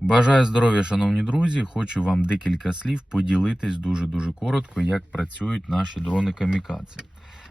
Бажаю здоров'я, шановні друзі. Хочу вам декілька слів поділитись дуже-дуже коротко, як працюють наші дрони камікадзе.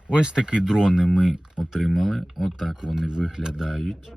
Ось такі дрони ми отримали. Отак вони виглядають.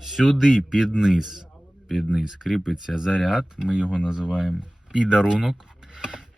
Сюди під низ, під низ кріпиться заряд. Ми його називаємо підарунок.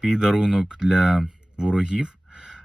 Підарунок для ворогів.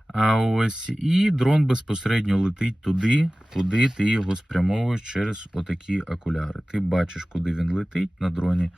А ось і дрон безпосередньо летить туди, куди ти його спрямовуєш через отакі окуляри. Ти бачиш, куди він летить на дроні.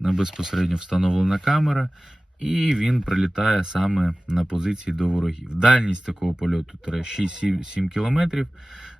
Безпосередньо встановлена камера, і він прилітає саме на позиції до ворогів. Дальність такого польоту 6-7 кілометрів.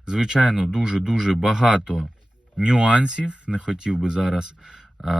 Звичайно, дуже-дуже багато нюансів. Не хотів би зараз а,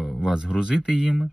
вас грузити їми.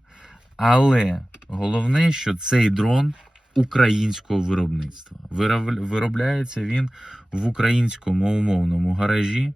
Але головне, що цей дрон українського виробництва. Вироб- Виробляється він в українському умовному гаражі.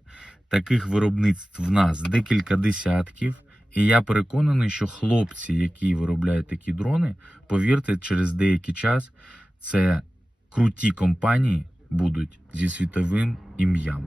Таких виробництв в нас декілька десятків. І я переконаний, що хлопці, які виробляють такі дрони, повірте, через деякий час це круті компанії будуть зі світовим ім'ям.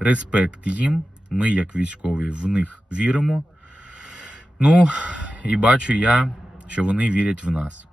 Респект їм. Ми, як військові, в них віримо. Ну, і бачу я, що вони вірять в нас.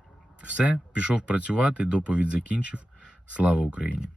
Все, пішов працювати, доповідь закінчив. Слава Україні!